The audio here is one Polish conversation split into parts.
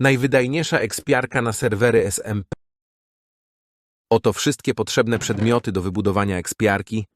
Najwydajniejsza ekspiarka na serwery SMP. Oto wszystkie potrzebne przedmioty do wybudowania ekspiarki.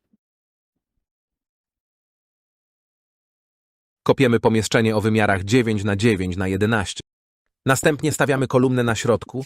Kopiemy pomieszczenie o wymiarach 9 na 9 na 11. Następnie stawiamy kolumnę na środku.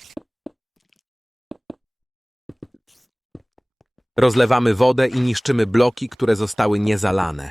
Rozlewamy wodę i niszczymy bloki, które zostały niezalane.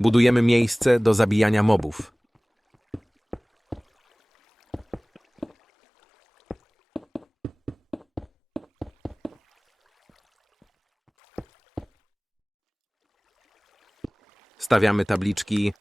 Budujemy miejsce do zabijania mobów. Stawiamy tabliczki,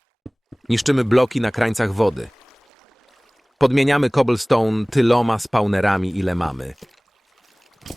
niszczymy bloki na krańcach wody. Podmieniamy cobblestone tyloma spawnerami, ile mamy.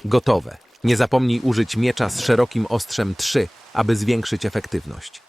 Gotowe. Nie zapomnij użyć miecza z szerokim ostrzem 3, aby zwiększyć efektywność.